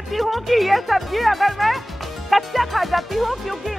रहती हूँ कि ये सब्ज़ी अगर मैं कच्चा खा जाती हूँ क्योंकि